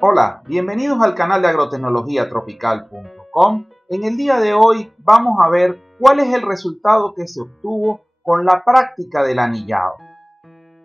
Hola, bienvenidos al canal de agrotecnologiatropical.com. En el día de hoy vamos a ver cuál es el resultado que se obtuvo con la práctica del anillado.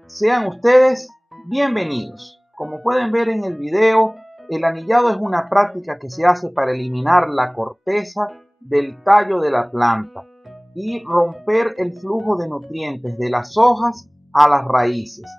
Sean ustedes bienvenidos. Como pueden ver en el video, el anillado es una práctica que se hace para eliminar la corteza del tallo de la planta y romper el flujo de nutrientes de las hojas a las raíces.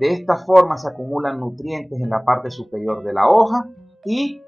De esta forma se acumulan nutrientes en la parte superior de la hoja y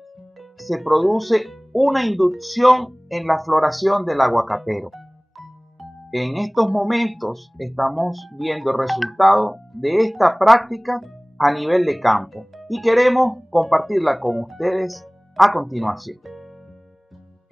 se produce una inducción en la floración del aguacatero. En estos momentos estamos viendo el resultado de esta práctica a nivel de campo y queremos compartirla con ustedes a continuación.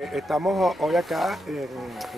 Estamos hoy acá en,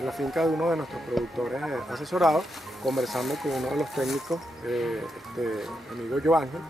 la finca de uno de nuestros productores asesorados, conversando con uno de los técnicos, eh, este, amigo Joángel.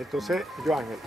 Entonces, Joángel,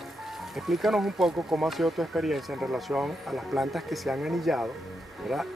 explícanos un poco cómo ha sido tu experiencia en relación a las plantas que se han anillado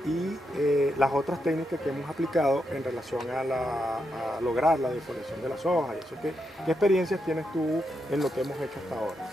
y eh, las otras técnicas que hemos aplicado en relación a, lograr la defoliación de las hojas. Eso. ¿Qué, ¿Qué experiencias tienes tú en lo que hemos hecho hasta ahora?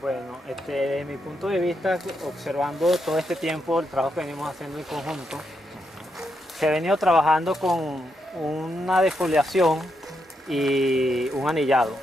Bueno, este, desde mi punto de vista, observando todo este tiempo el trabajo que venimos haciendo en conjunto, se ha venido trabajando con una defoliación y un anillado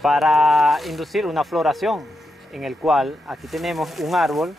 para inducir una floración en el cual aquí tenemos un árbol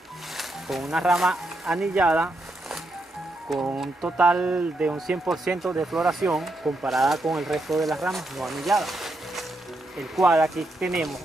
con una rama anillada con un total de un 100% de floración comparada con el resto de las ramas no anilladas el cual aquí tenemos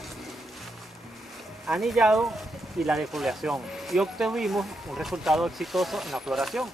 anillado y la defoliación y obtuvimos un resultado exitoso en la floración.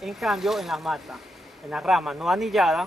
En cambio, en la mata, en la rama no anillada,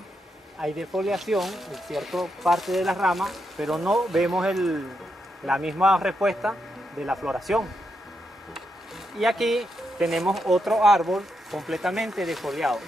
hay defoliación en cierta parte de la rama, pero no vemos la misma respuesta de la floración. Y aquí tenemos otro árbol completamente defoliado,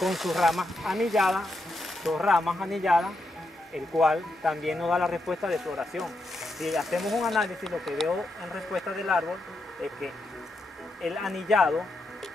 con sus ramas anilladas, dos ramas anilladas el cual también nos da la respuesta de floración. Si hacemos un análisis, lo que veo en respuesta del árbol es que el anillado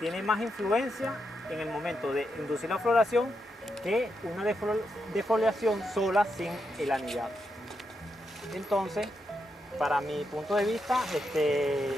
tiene más influencia en el momento de inducir la floración que una defoliación sola sin el anillado. Entonces, para mi punto de vista, este,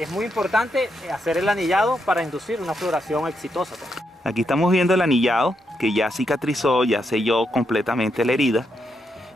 es muy importante hacer el anillado para inducir una floración exitosa. Aquí estamos viendo el anillado que ya cicatrizó, ya selló completamente la herida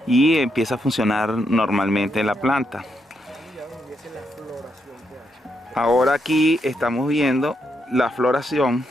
y empieza a funcionar normalmente la planta. Ahora aquí estamos viendo la floración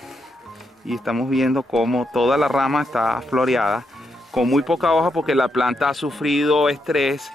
y estamos viendo cómo toda la rama está floreada con muy poca hoja porque la planta ha sufrido estrés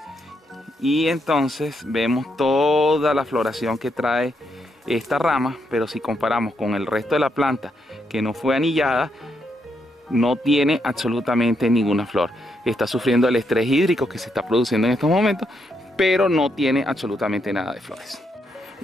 y entonces vemos toda la floración que trae esta rama pero si comparamos con el resto de la planta que no fue anillada no tiene absolutamente ninguna flor. Está sufriendo el estrés hídrico que se está produciendo en estos momentos, pero no tiene absolutamente nada de flores.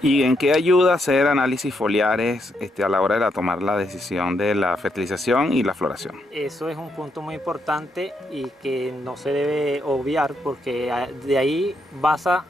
¿Y en qué ayuda hacer análisis foliares este, a la hora de tomar la decisión de la fertilización y la floración? Eso es un punto muy importante y que no se debe obviar porque de ahí basa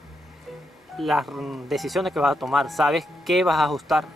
las decisiones que vas a tomar. Sabes qué vas a ajustar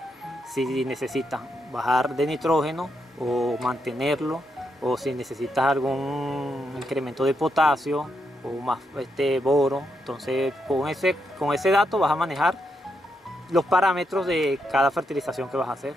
si necesitas bajar de nitrógeno o mantenerlo o si necesitas algún incremento de potasio o más este boro entonces con ese con ese dato vas a manejar los parámetros de cada fertilización que vas a hacer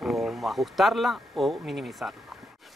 o ajustarla o minimizarla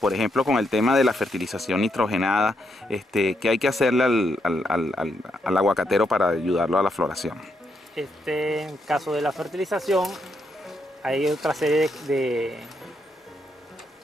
por ejemplo, con el tema de la fertilización nitrogenada, este, ¿qué hay que hacerle al, al, al, aguacatero para ayudarlo a la floración? Este, en caso de la fertilización, hay otra serie de, de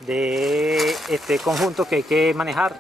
este conjunto que hay que manejar.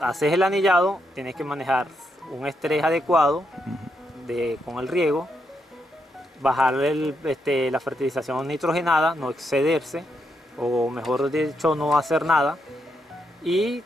Haces el anillado, tienes que manejar un estrés adecuado de, con el riego, bajar este, la fertilización nitrogenada, no excederse, o mejor dicho, no hacer nada, y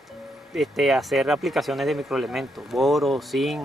este, hacer aplicaciones de microelementos, boro, zinc,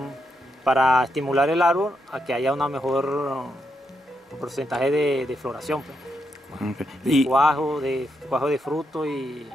para estimular el árbol a que haya una mejor porcentaje de, floración. De cuajo, de cuajo de fruto y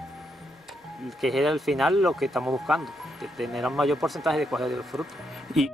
que es al final lo que estamos buscando, tener un mayor porcentaje de cuajo de fruto. Y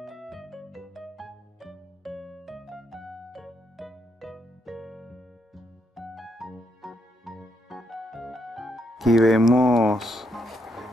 Aquí vemos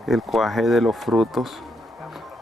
el cuaje de los frutos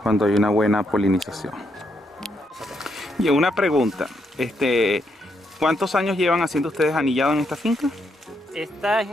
cuando hay una buena polinización. Y una pregunta, este, ¿cuántos años llevan haciendo ustedes anillado en esta finca? Esta es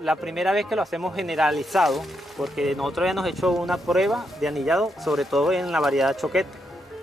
la primera vez que lo hacemos generalizado, porque nosotros ya hemos hecho una prueba de anillado, sobre todo en la variedad choquete,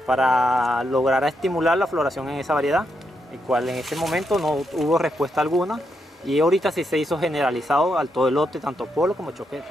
para lograr estimular la floración en esa variedad, el cual en ese momento no hubo respuesta alguna, y ahorita sí se hizo generalizado al todo el lote, tanto polo como choquete.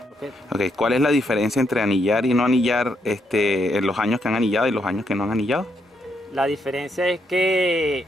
Okay. ¿Cuál es la diferencia entre anillar y no anillar este, en los años que han anillado y los años que no han anillado? La diferencia es que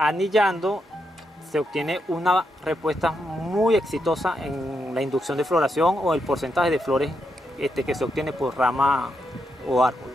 anillando se obtiene una respuesta muy exitosa en la inducción de floración o el porcentaje de flores este, que se obtiene por rama o árbol.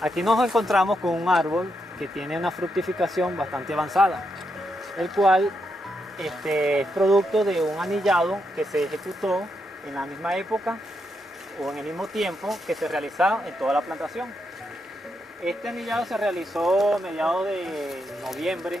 Aquí nos encontramos con un árbol que tiene una fructificación bastante avanzada, el cual este, es producto de un anillado que se ejecutó en la misma época o en el mismo tiempo que se realizaba en toda la plantación. Este anillado se realizó a mediados de noviembre,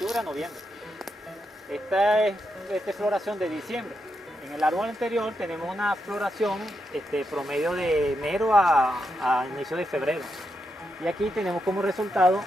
octubre a noviembre. Esta es esta floración de diciembre. En el árbol anterior tenemos una floración este, promedio de enero a, a inicio de febrero. Y aquí tenemos como resultado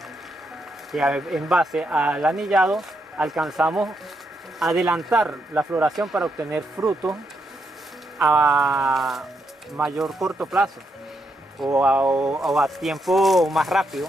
que en base al anillado alcanzamos adelantar la floración para obtener frutos a mayor corto plazo o a, tiempo más rápido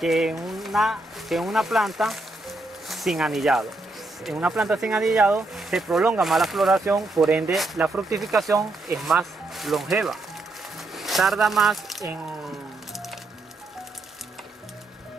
que una, que una planta sin anillado en una planta sin anillado se prolonga más la floración, por ende la fructificación es más longeva. Tarda más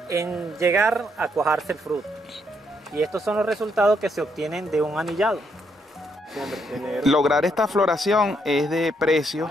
en, llegar a cuajarse el fruto. Y estos son los resultados que se obtienen de un anillado. Lograr esta floración es de precio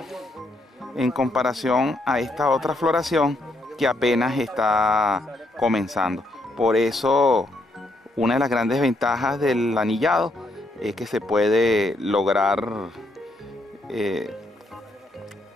en comparación a esta otra floración que apenas está comenzando. Por eso una de las grandes ventajas del anillado es que se puede lograr eh,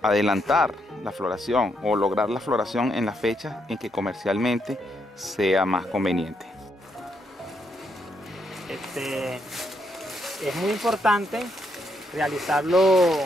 adelantar la floración o lograr la floración en la fecha en que comercialmente sea más conveniente. Este, es muy importante realizarlo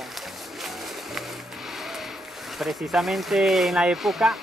precisamente en la época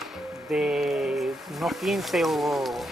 de unos 15 o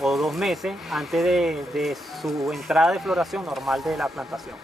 o dos meses antes de, su entrada de floración normal de la plantación.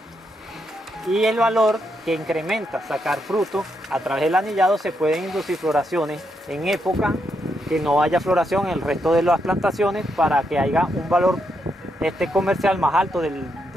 Y el valor que incrementa sacar frutos a través del anillado se pueden inducir floraciones en época que no haya floración en el resto de las plantaciones para que haya un valor este comercial más alto de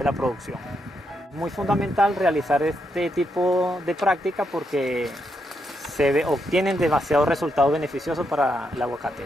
la producción. Muy fundamental realizar este tipo de práctica porque se obtienen demasiados resultados beneficiosos para el aguacate.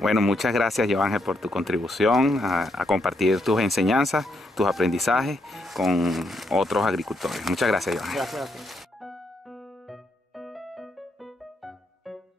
Bueno, muchas gracias, Joángel, por tu contribución a, compartir tus enseñanzas, tus aprendizajes con otros agricultores. Muchas gracias, Joángel. Gracias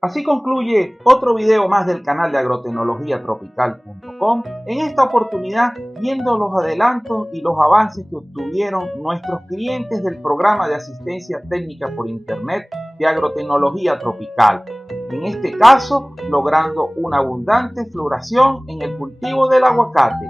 Así concluye otro video más del canal de agrotecnologiatropical.com, en esta oportunidad viendo los adelantos y los avances que obtuvieron nuestros clientes del programa de asistencia técnica por internet de agrotecnología tropical en este caso logrando una abundante floración en el cultivo del aguacate.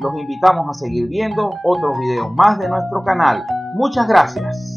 Los invitamos a seguir viendo otros videos más de nuestro canal. Muchas gracias.